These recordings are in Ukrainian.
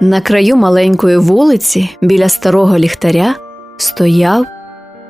На краю маленької вулиці біля старого ліхтаря стояв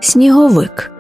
сніговик.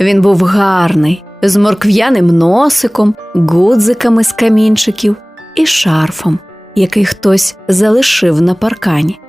Він був гарний, з моркв'яним носиком, гудзиками з камінчиків і шарфом, який хтось залишив на паркані.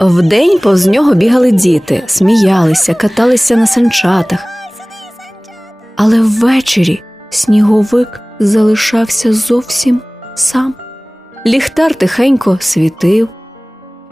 Вдень повз нього бігали діти, сміялися, каталися на санчатах. Але ввечері сніговик залишався зовсім сам. Ліхтар тихенько світив,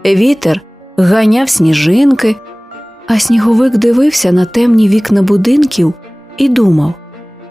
вітер ганяв сніжинки, а сніговик дивився на темні вікна будинків і думав.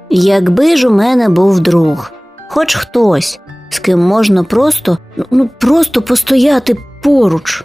Якби ж у мене був друг, хоч хтось, з ким можна просто, ну просто постояти поруч.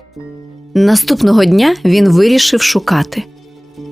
Наступного дня він вирішив шукати.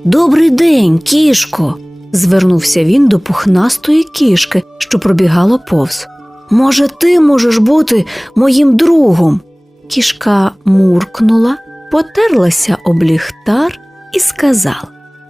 Добрий день, кішко. Звернувся він до пухнастої кішки, що пробігала повз. Може, ти можеш бути моїм другом? Кішка муркнула, потерлася об ліхтар і сказала.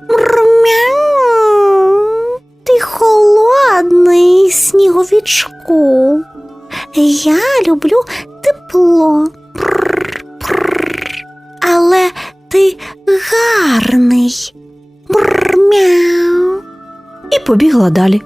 Мрмяу, ти холодний сніговічку. Я люблю тепло. Але ти гарний. Мрмяу. і побігла далі.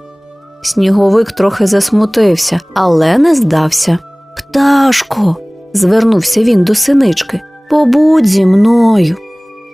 Сніговик трохи засмутився, але не здався. Пташко, звернувся він до синички. Побудь зі мною.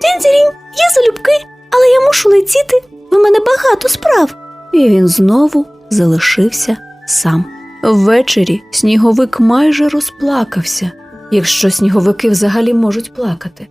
Дзінь-дзінь, я залюбки, але я мушу летіти. В мене багато справ. І він знову залишився сам. Ввечері сніговик майже розплакався, якщо сніговики взагалі можуть плакати.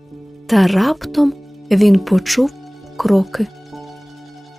Та раптом він почув кроки.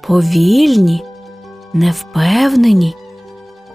Повільні, невпевнені.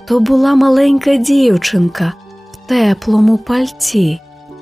То була маленька дівчинка в теплому пальці.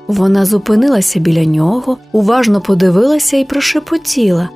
Вона зупинилася біля нього, уважно подивилася і прошепотіла.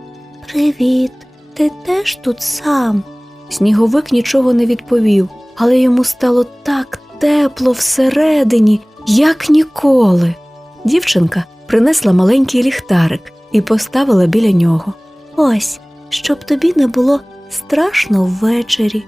Привіт, ти теж тут сам. Сніговик нічого не відповів, але йому стало так тепло всередині, як ніколи. Дівчинка принесла маленький ліхтарик і поставила біля нього. Ось, щоб тобі не було страшно ввечері.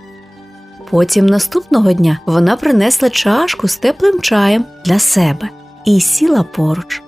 Потім наступного дня вона принесла чашку з теплим чаєм для себе і сіла поруч.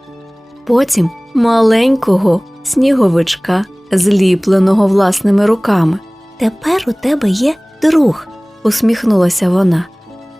Потім маленького сніговичка, зліпленого власними руками. Тепер у тебе є друг. усміхнулася вона.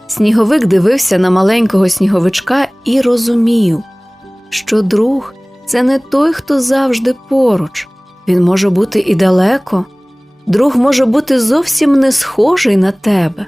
Сніговик дивився на маленького сніговичка і розумів, що друг це не той, хто завжди поруч. Він може бути і далеко. Друг може бути зовсім не схожий на тебе.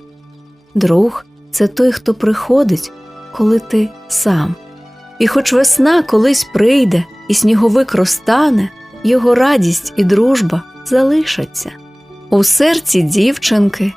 Друг це той, хто приходить, коли ти сам. І хоч весна колись прийде, і сніговик розтане, його радість і дружба залишаться. У серці дівчинки,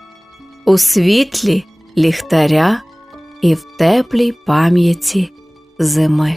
у світлі ліхтаря і в теплій пам'яті зими.